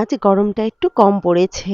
আজ গরমটা একটু কম পড়েছে,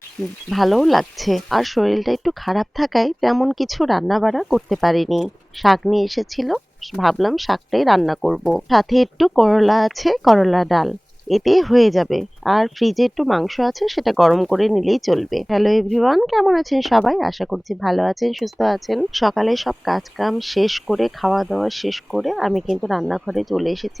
ভালোও লাগছে। আর শরীরটা একটু খারাপ থাকায় তেমন কিছু রান্না বাড়া করতে পারিনি। শাক নিয়ে এসেছিল, ভাবলাম শাকটাই রান্না করব। সাথে একটু করলা আছে, করলা ডাল। এতে হয়ে যাবে। আর ফ্রিজে একটু মাংস আছে, সেটা গরম করে নিলেই চলবে। হ্যালো এভরিওয়ান, কেমন আছেন সবাই? আশা করছি ভালো আছেন, সুস্থ আছেন। সকালে সব কাজ কাম শেষ করে, খাওয়া দাওয়া শেষ করে, আমি কিন্তু রান্নাঘরে চলে এসেছি,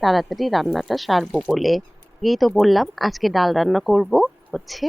তাড়াতাড়ি রান্নাটা সারবো বলে। এই তো বললাম, আজকে ডাল রান্না করব হচ্ছে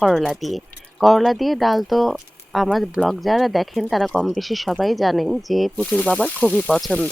করলা দিয়ে। করলা দিয়ে ডাল তো আমার ব্লগ যারা দেখেন, তারা কম বেশি সবাই জানেন যে পুতুল বাবার খুবই পছন্দ।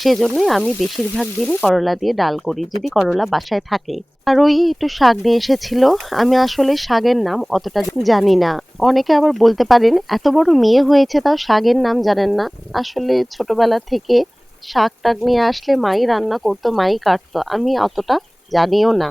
সেজন্যই আমি বেশিরভাগ দিনই করলা দিয়ে ডাল করি, যদি করলা বাসায় থাকে। আর ওই একটু শাক নিয়ে এসেছিল, আমি আসলে শাকের নাম অতটা জানি না। অনেকে আবার বলতে পারেন, এত বড় মেয়ে হয়েছে, তাও শাকের নাম জানেন না। আসলে ছোটবেলা থেকে শাক টাক নিয়ে আসলে মাই রান্না করতো, মাই কাটতো। আমি অতটা জানিও না।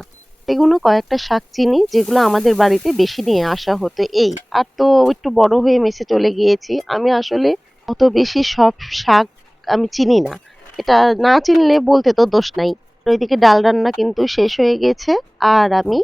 এগুলো কয়েকটা শাক চিনি যেগুলো আমাদের বাড়িতে বেশি নিয়ে আসা হতো এই। আর তো একটু বড় হয়ে মেসে চলে গিয়েছি। আমি আসলে অত বেশি সব শাক আমি চিনি না। এটা না চিনলে বলতে তো দোষ নাই। ওইদিকে ডাল রান্না কিন্তু শেষ হয়ে গেছে। আর আমি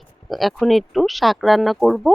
এখন একটু শাক রান্না করব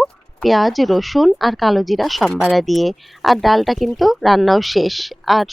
পেঁয়াজ, রসুন আর কালো জিরা সম্বারা দিয়ে। আর ডালটা কিন্তু রান্নাও শেষ। আর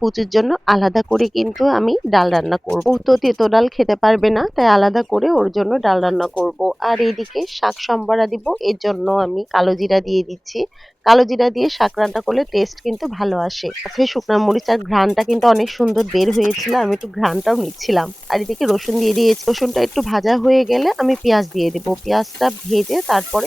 পুচুর জন্য আলাদা করে কিন্তু আমি ডাল রান্না করব। তো তেতো ডাল খেতে পারবে না, তাই আলাদা করে ওর জন্য ডাল রান্না করব। আর এইদিকে শাক সম্বরা দিব, এর জন্য আমি কালো জিরা দিয়ে দিচ্ছি। কালো জিরা দিয়ে শাক রান্না করলে টেস্ট কিন্তু ভালো আসে। সেই শুকনো মরিচ আর ঘ্রানটা কিন্তু অনেক সুন্দর বের হয়েছিল, আমি একটু ঘ্রানটাও নিচ্ছিলাম। আর এদিকে রসুন দিয়ে দিয়েছি। রসুনটা একটু ভাজা হয়ে গেলে আমি পেঁয়াজ দিয়ে দেবো। পেঁয়াজটা ভেজে তারপরে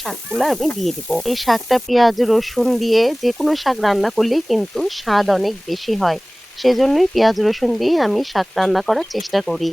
শাকগুলো আমি দিয়ে দিব। এই শাকটা পেঁয়াজ, রসুন দিয়ে যে কোনো শাক রান্না করলেই কিন্তু স্বাদ অনেক বেশি হয়। সেজন্যই পেঁয়াজ, রসুন দিয়েই আমি শাক রান্না করার চেষ্টা করি।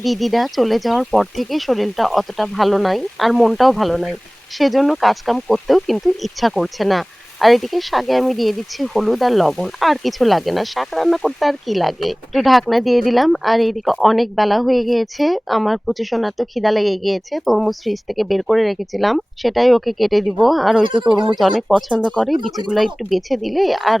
দিদিরা চলে যাওয়ার পর থেকে শরীরটা অতটা ভালো নাই আর মনটাও ভালো নাই। সেজন্য কাজকাম করতেও কিন্তু ইচ্ছা করছে না। আর এদিকে শাকে আমি দিয়ে দিচ্ছি হলুদ আর লবণ। আর কিছু লাগে না। শাক রান্না করতে আর কি লাগে? একটু ঢাকনা দিয়ে দিলাম। আর এদিকে অনেক বেলা হয়ে গিয়েছে। আমার প্রচুর সোনার তো খিদা লেগে গিয়েছে। তরমুজ ফ্রিজ থেকে বের করে রেখেছিলাম। সেটাই ওকে কেটে দিব। আর ওই তো তরমুজ অনেক পছন্দ করে। বিচিগুলো একটু বেছে দিলে আর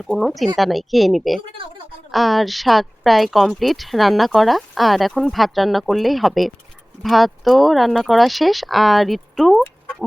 কোনো চিন্তা নাই। খেয়ে নিবে। আর শাক প্রায় কমপ্লিট রান্না করা। আর এখন ভাত রান্না করলেই হবে। ভাত তো রান্না করা শেষ, আর একটু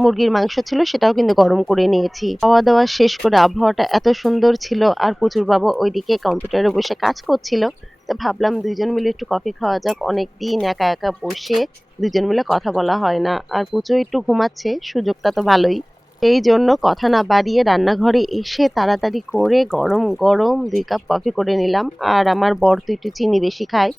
মুরগির মাংস ছিল, সেটাও কিন্তু গরম করে নিয়েছি। খাওয়া দাওয়া শেষ করে আবহাওয়াটা এত সুন্দর ছিল, আর প্রচুর বাবা ওইদিকে কম্পিউটারে বসে কাজ করছিল। তো ভাবলাম দুইজন মিলে একটু কফি খাওয়া যাক। অনেক দিন একা একা বসে দুজন মিলে কথা বলা হয় না। আর প্রচুর একটু ঘুমাচ্ছে, সুযোগটা তো ভালোই। এই জন্য কথা না বাড়িয়ে রান্নাঘরে এসে তাড়াতাড়ি করে গরম গরম দুই কাপ কফি করে নিলাম। আর আমার বর তো একটু চিনি বেশি খায়।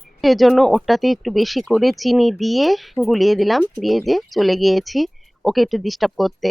সেজন্য ওটাতে একটু বেশি করে চিনি দিয়ে গুলিয়ে দিলাম। দিয়ে যে চলে গিয়েছি ওকে একটু ডিস্টার্ব করতে।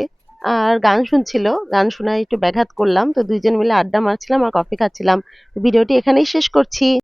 আর গান শুনছিল, গান শোনায় একটু ব্যাঘাত করলাম। তো দুইজন মিলে আড্ডা মারছিলাম আর কফি খাচ্ছিলাম। ভিডিওটি এখানেই শেষ করছি।